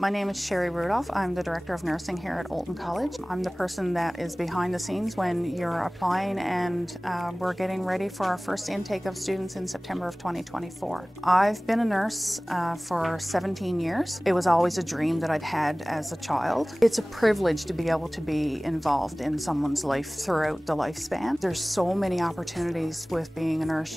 My name is Sherri Rudolph. I'm the Director of Nursing here at Oulton College. I'm the person that is behind the scenes when you're applying and uh, we're getting ready for our first intake of students in September of 2024. I've been a nurse uh, for 17 years. It was always a dream that I'd had as a child. It's a privilege to be able to be involved in someone's life throughout the lifespan. There's so many opportunities with being a nurse.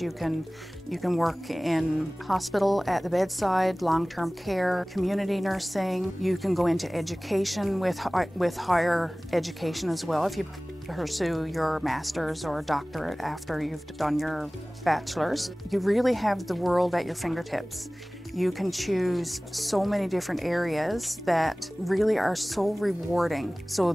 You can you can work in hospital at the bedside, long-term care, community nursing. You can go into education with, with higher education as well if you pursue your master's or doctorate after you've done your bachelor's. You really have the world at your fingertips. You can choose so many different areas that really are so rewarding. So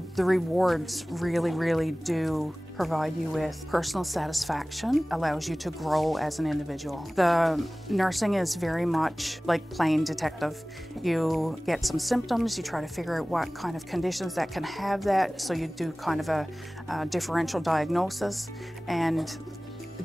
the rewards really, really do provide you with personal satisfaction, allows you to grow as an individual. The nursing is very much like playing detective. You get some symptoms, you try to figure out what kind of conditions that can have that, so you do kind of a, a differential diagnosis, and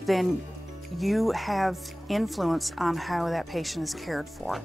then you have influence on how that patient is cared for.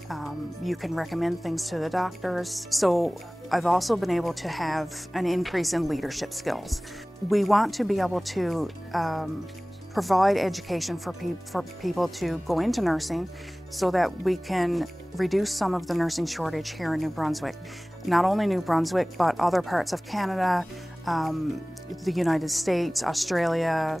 Um, you can recommend things to the doctors. So I've also been able to have an increase in leadership skills. We want to be able to um, provide education for, pe for people to go into nursing so that we can reduce some of the nursing shortage here in New Brunswick. Not only New Brunswick, but other parts of Canada, um, the United States, Australia,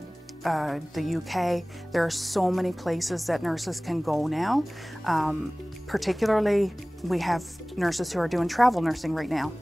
uh, the UK. There are so many places that nurses can go now. Um, particularly, we have nurses who are doing travel nursing right now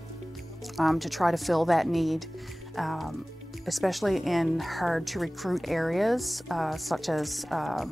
um, to try to fill that need, um, especially in hard to recruit areas uh, such as, uh,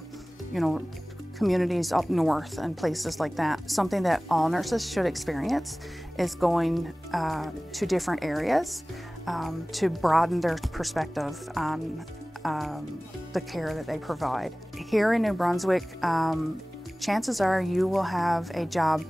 you know, communities up north and places like that. Something that all nurses should experience is going uh, to different areas um, to broaden their perspective on um, the care that they provide. Here in New Brunswick, um, chances are you will have a job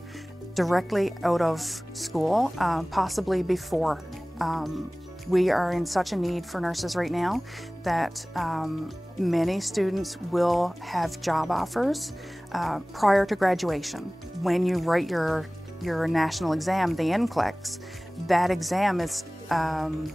directly out of school, uh, possibly before. Um, we are in such a need for nurses right now that um, many students will have job offers uh, prior to graduation. When you write your, your national exam, the NCLEX, that exam is um,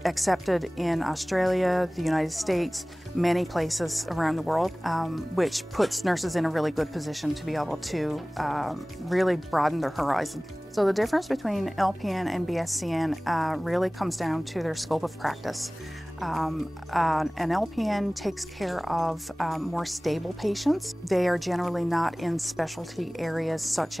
accepted in Australia, the United States, many places around the world, um, which puts nurses in a really good position to be able to um, really broaden their horizon. So the difference between LPN and BSCN uh, really comes down to their scope of practice. Um, uh, an LPN takes care of um, more stable patients. They are generally not in specialty areas such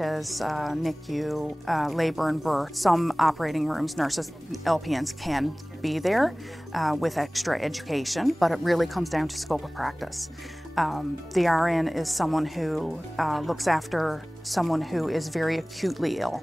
as uh, NICU, uh, labor and birth. Some operating rooms, nurses, LPNs can be there uh, with extra education, but it really comes down to scope of practice. Um, the RN is someone who uh, looks after someone who is very acutely ill.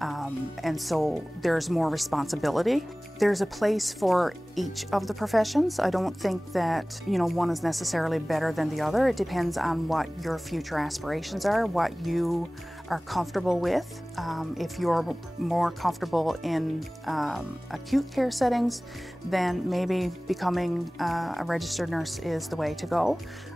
Um, and so there's more responsibility. There's a place for each of the professions. I don't think that, you know, one is necessarily better than the other. It depends on what your future aspirations are, what you are comfortable with. Um, if you're more comfortable in um, acute care settings, then maybe becoming uh, a registered nurse is the way to go.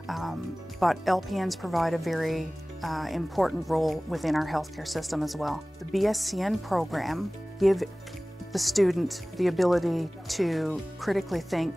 Um, but LPNs provide a very uh, important role within our healthcare system as well. The BSCN program give the student the ability to critically think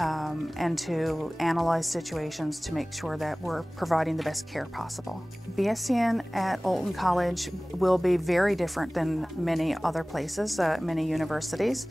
um, and to analyze situations to make sure that we're providing the best care possible. BSCN at Oulton College will be very different than many other places, uh, many universities.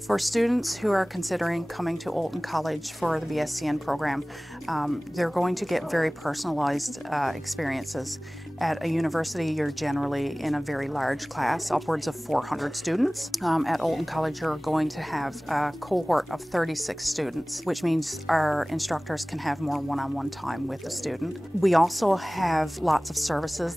For students who are considering coming to Oulton College for the BSCN program, um, they're going to get very personalized uh, experiences. At a university, you're generally in a very large class, upwards of 400 students. Um, at Oulton College, you're going to have a cohort of 36 students, which means our instructors can have more one-on-one -on -one time with the student. We also have lots of services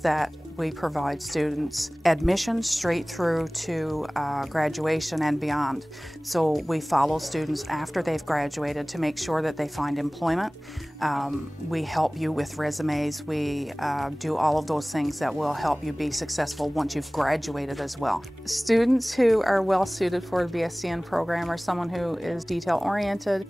that we provide students admission straight through to uh, graduation and beyond. So we follow students after they've graduated to make sure that they find employment. Um, we help you with resumes. We uh, do all of those things that will help you be successful once you've graduated as well. Students who are well suited for the BSCN program are someone who is detail oriented,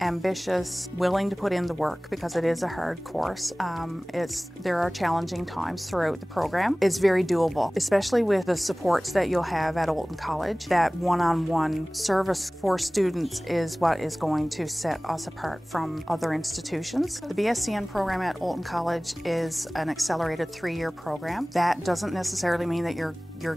ambitious, willing to put in the work because it is a hard course. Um, it's, there are challenging times throughout the program. It's It's very doable, especially with the supports that you'll have at Oulton College. That one-on-one service for students is what is going to set us apart from other institutions. The BSCN program at Oulton College is an accelerated three-year program. That doesn't necessarily mean that you're you're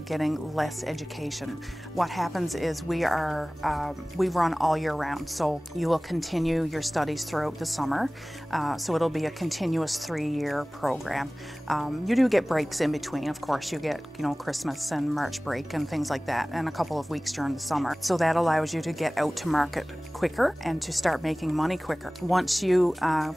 getting less education. What happens is we are um, we run all year round, so you will continue your studies throughout the summer. Uh, so it'll be a continuous three-year program. Um, you do get breaks in between, of course. You get you know Christmas and March break and things like that, and a couple of weeks during the summer. So that allows you to get out to market quicker and to start making money quicker. Once you uh,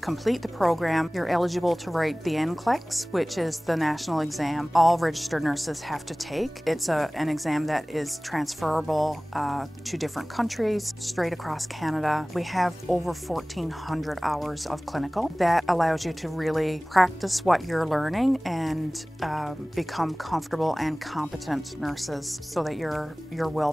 complete the program, you're eligible to write the NCLEX, which is the national exam all registered nurses have to take. It's a, an exam that is transferable uh, to different countries, straight across Canada. We have over 1,400 hours of clinical. That allows you to really practice what you're learning and um, become comfortable and competent nurses so that you're, you're well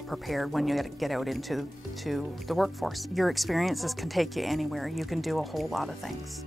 prepared when you get, get out into to the workforce. Your experiences can take you anywhere. You can do a whole lot of things.